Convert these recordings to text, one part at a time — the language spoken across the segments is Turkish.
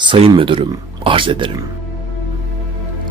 Sayın müdürüm, arz ederim.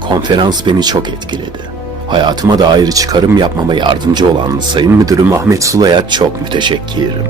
Konferans beni çok etkiledi. Hayatıma dair çıkarım yapmama yardımcı olan Sayın Müdürüm Ahmet Sula'ya çok müteşekkirim.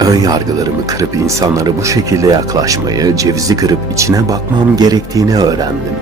Ön yargılarımı kırıp insanlara bu şekilde yaklaşmayı, cevizi kırıp içine bakmam gerektiğini öğrendim.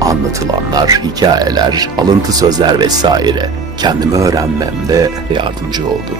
Anlatılanlar, hikayeler, alıntı sözler vesaire kendimi öğrenmemde yardımcı oldu.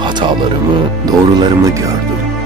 Hatalarımı, doğrularımı gördüm.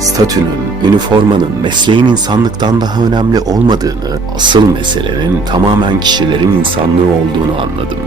Statünün, üniformanın, mesleğin insanlıktan daha önemli olmadığını, asıl meselenin tamamen kişilerin insanlığı olduğunu anladım.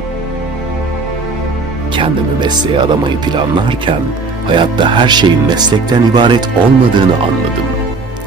Kendimi mesleğe adamayı planlarken hayatta her şeyin meslekten ibaret olmadığını anladım.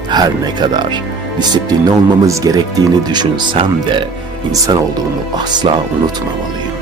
Her ne kadar disiplinli olmamız gerektiğini düşünsem de insan olduğumu asla unutmamalıyım.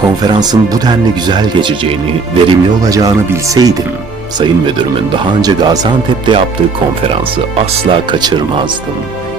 Konferansın bu denli güzel geçeceğini, verimli olacağını bilseydim, Sayın Müdürümün daha önce Gaziantep'te yaptığı konferansı asla kaçırmazdım.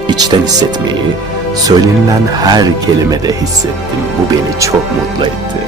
İçten hissetmeyi, söylenilen her kelimede hissettim. Bu beni çok mutlu etti.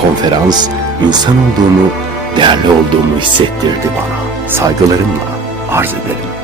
Konferans, insan olduğumu, değerli olduğumu hissettirdi bana. Saygılarımla arz ederim.